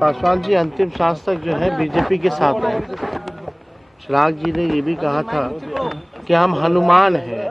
पासवान जी, अंतिम सांस तक जो है बीजेपी के साथ है। चिराग जी ने ये भी कहा था कि हम हनुमान हैं।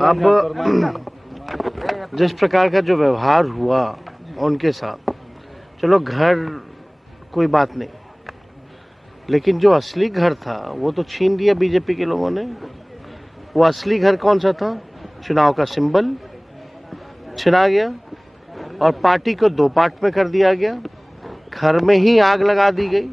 अब जिस प्रकार का जो व्यवहार हुआ उनके साथ, चलो घर कोई बात नहीं, लेकिन जो असली घर था, वो तो छीन लिया बीजेपी के लोगों ने। वो असली घर कौन सा था? चुनाव का सिंबल, छिना गया। और पार्टी को दो पार्ट में कर दिया गया। घर में ही आग लगा दी गई।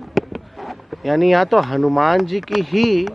यानी यहाँ तो हनुमान जी की ही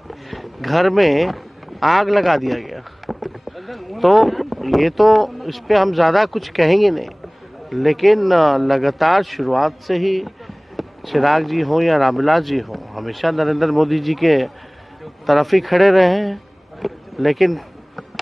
घर में आग लगा दिया गया। तो ये तो इस पर हम ज़्यादा कुछ कहेंगे नहीं। लेकिन लगातार शुरुआत से ही चिराग जी हो या रामविलास जी हो, हमेशा नरेंद्र मोदी जी के तरफ़ ही खड़े रहे हैं। लेकिन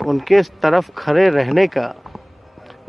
उनके तरफ़ खड़े रहने का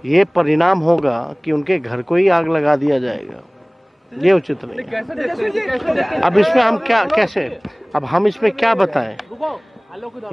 ये परिणाम होगा कि उनके घर को ही आग लगा दिया जाएगा। ये उचित नहीं है। अब इसमें हम क्या कैसे? अब हम इसमें क्या बताएँ?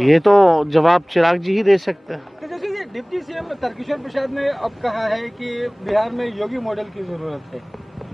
ये तो जवाब चिराग जी ही दे सकते हैं। ये डिप्टी सीएम तर्किशोर प्रसाद ने अब कहा है कि बिहार में योगी मॉडल की ज़रूरत है।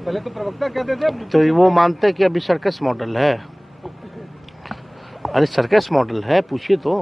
पहले तो प्रवक्ता कहते थे तो वो मानते हैं कि अभी सर्कस मॉडल है। अरे सर्कस मॉडल है पूछिए तो।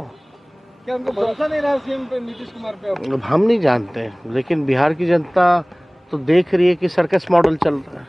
क्या उनको भरोसा नहीं रहा सीएम पे नीतीश कुमार पे अब? हम नहीं जानते लेकिन बिहार की जनता तो देख रही है कि सर्कस मॉडल चल रहा है।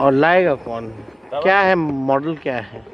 और लाएगा कौन? क्या है मॉडल क्या है?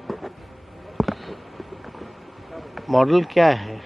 मॉडल क्या है?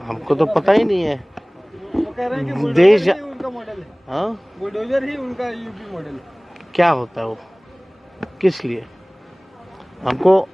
हमको तो पता ही नहीं है। वो कह रहे हैं कि देश- ही उनका मॉडल है। हाँ? बुलडोजर ही उनका यूपी मॉडल क्या होता है वो? किस लिए? हमको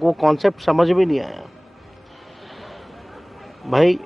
वो कॉन्सेप्ट समझ में नहीं आया। भाई,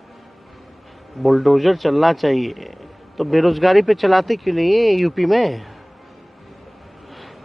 बुलडोजर चलना चाहिए। तो बेरोजगारी पे चलाते क्यों नहीं है यूपी में?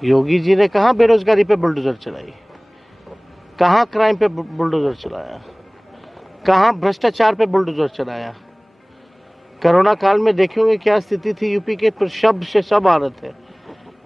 योगी जी ने कहा बेरोजगारी पे बुलडोजर चलाई? कहाँ क्राइम पे बुलडोजर चलाया? कहाँ भ्रष्टाचार पे बुलडोजर चलाया? कोरोना काल में देखेंगे क्या स्थिति थी यूपी के, पर शब्द से सब रहे थे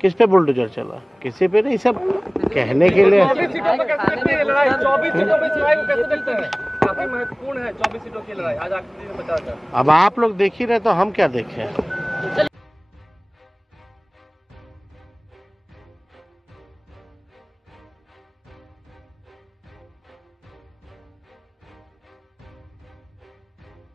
किस पे बुलडोजर चला? किसी पे नहीं, सब कहने के लिए। काफ़ी महत्वपूर्ण है, चौबीस सीटों की लड़ाई। आज आखिरी में बचा अब आप लोग देख ही रहे तो हम क्या देखें?